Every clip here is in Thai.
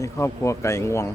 นี่ครอบครัวไก่งวง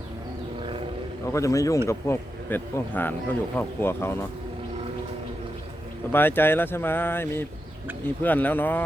เขาก็จะไม่ยุ่งกับพวกเป็ดพวกห่านเขาอยู่ครอบครัวเขาเนาะสบายใจแล้วใช่ไหมมีมีเพื่อนแล้วเนาะ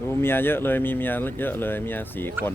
ดูเมียเยอะเลยมีเมียเยอะเลยเมียสี่คน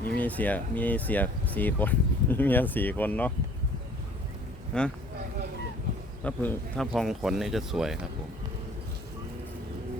มีมีเสียมีเสียสี่คนมีเมียสี่คนเนาะฮะถ้าพึงถ้าพองขนนี่จะสวยครับผม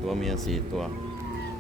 ตัวเมียสี่ตัว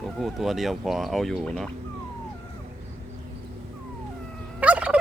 ตัวผู้ตัวเดียวพอเอาอยู่เนาะ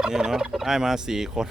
นี่เนาะได้มาสี่คน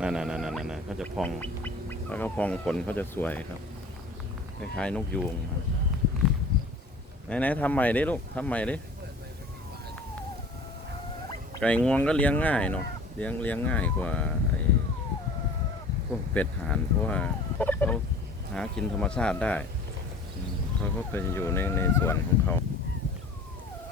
นั่นนั่นนั่นนั่นเขาจะพอง แล้วก็พองขนเขาจะสวยครับ คล้ายๆนกยูงไหนไหนทำใหม่ดิลูกทำใหม่ดิไก่งวงก็เลี้ยงง่ายเนาะเลี้ยงเลี้ยงง่ายกว่าไอ้พวกเป็ดห่านเพราะว่าเขาหากินธรรมชาติได้เขาก็ไปอยู่ในในส่วนของเขา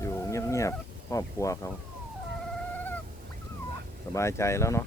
อยู่เงียบๆครอบครัวเขา สบายใจแล้วเนาะ